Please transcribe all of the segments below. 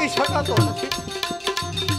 ટકી શકાતો નથી.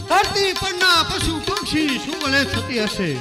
ધરતી પરના પશુ પક્ષી શું ભલે થતી હશે?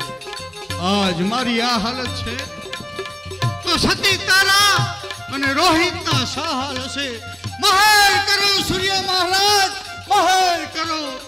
આજ મારી આ હાલત છે. તો સતી તારા અને રોહિતના હાલ હશે? મહાર કરો સૂર્ય મહારાજ મહાર કરો.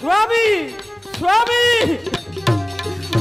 સ્વામી સ્વામી!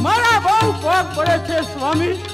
મારા બહુ પગ પડે છે સ્વામી.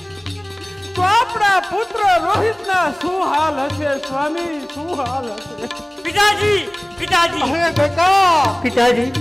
તો આપણા પુત્ર રોહિતના શું હાલ હશે સ્વામી? શું હાલ હશે? પિતાજી પિતાજી. અરે બેટા! પિતાજી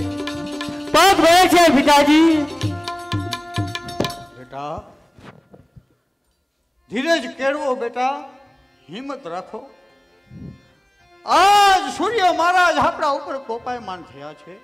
પાપ ભરે છે પિતાજી. બેટા ધીરજ કેળવો બેટા. હિંમત રાખો. આજ સૂર્ય મહારાજ આપણા ઉપર કોપાયમાન થયા છે.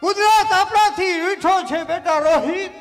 કુદરત આપણાથી રીઠો છે બેટા રોહિત.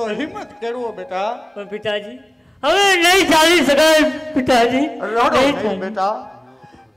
તો હિંમત કેળવો બેટા? પણ પિતાજી હવે નહીં ચાલી શકાય પિતાજી. રડો નહીં. બેટા.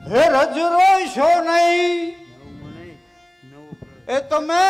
હે રજ રોશો નહીં. એ તમે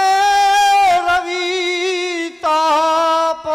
રવિ તાપ.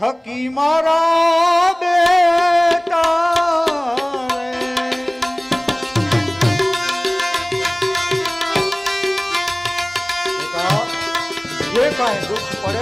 થકી મારા બેટા કાંઈ દુઃખ પડે.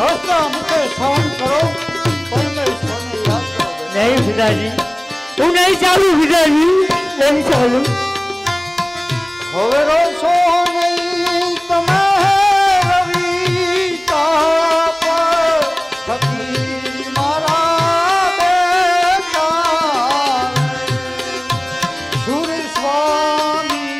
હસતા મુખે સહન કરો પરમેશ્વરને યાદ કરો. નહીં પિતાજી. હું નહીં ચાલુ પિતાજી. નહીં ચાલુ. હવે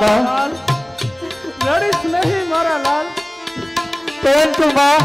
બા. રડીશ નહીં મારા લાલ પરંતુ માં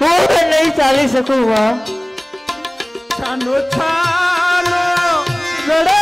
હું નહીં ચાલી શકું માં છાનો છાનો રડે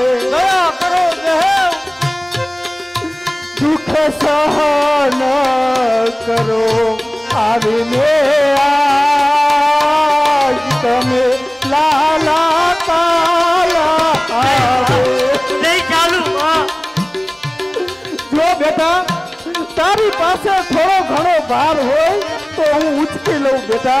પાસે થોડો ઘણો ભાર હોય તો હું ઉચકી લઉં બેટા.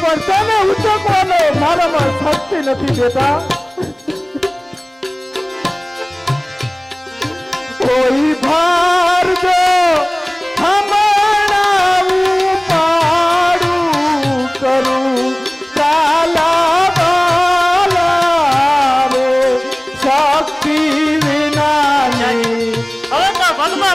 પણ તને ઉચકવાનો મારામાં શક્તિ નથી બેટા.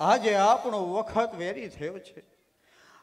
આજે આપણો વખત વેરી થયો છે.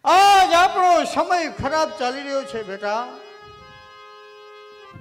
આજ આપણો સમય ખરાબ ચાલી રહ્યો છે બેટા.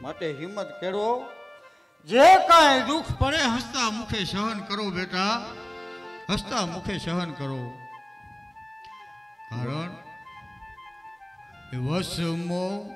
માટે હિંમત કેળવો. જે કાંઈ દુઃખ પડે, હસતા મુખે સહન કરો બેટા. હસતા મુખે સહન કરો. કારણ વસમો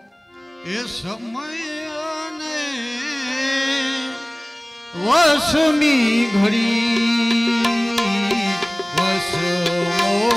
એ સમયને વસમી ઘડી. વસમો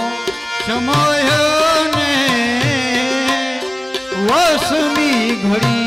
સમયને વસમી ઘડી.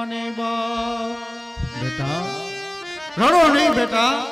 રડો નહીં બેટા.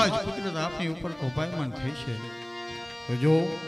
આજ કુદરત આપની ઉપર કોપાયમાન થઈ છે. તો જો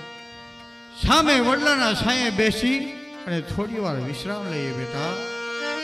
સામે વડલાના સાયે બેસી અને થોડી વાર વિશ્રામ લઈએ બેટા.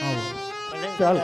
આવો. ચાલો.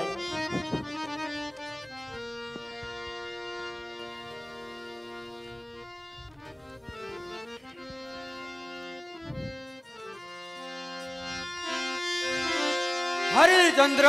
હરિચંદ્ર.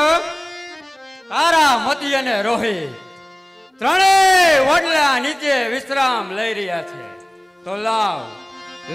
તારા મતી અને રોહિત ત્રણેય વડલા નીચે વિશ્રામ લઈ રહ્યા છે. તો લાવ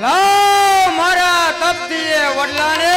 લાવ મારા તપથી એ વડલાને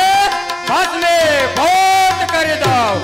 ભસ્મે ભોટ કરી દઉં.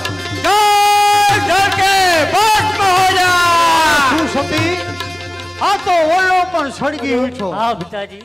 જળ જળ કે ભસ્મ હો જા શું સતી? આ તો ઓલો પણ સળગી ઉઠો હા પિતાજી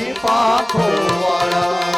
પંખી પાખો વાળા.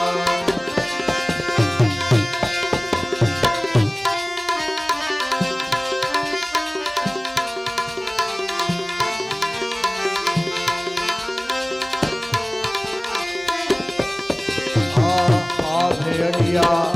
આ ભેડિયા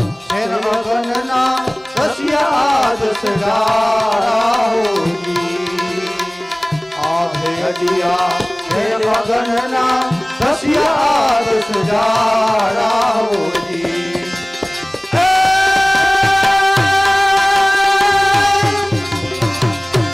શેર વગનના દસગારા હોજી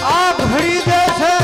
આ ઘડી દેશે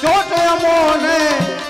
ચોટે અમોને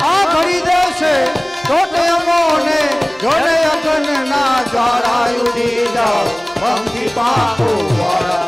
આ ઘડી દેશે ચોટે અમોને જોડે અગન ના જ્વાળા દીધા ભંગી પાકો વાળા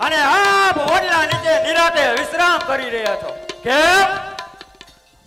અને આપ ઓડલા નીચે નિરાતે વિશ્રામ કરી રહ્યા છો. કેમ?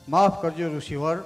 માફ કરજો ઋષિવર.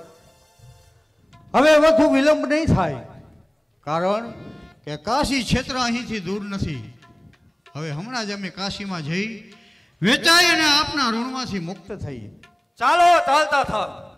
હવે વધુ વિલંબ નહીં થાય. કારણ કે કાશી ક્ષેત્ર અહીંથી દૂર નથી. હવે હમણાં જ અમે કાશીમાં જઈ વેચાઈ અને આપના ઋણમાંથી મુક્ત મુક્ત થઈએ. ચાલો ચાલતા થાવ.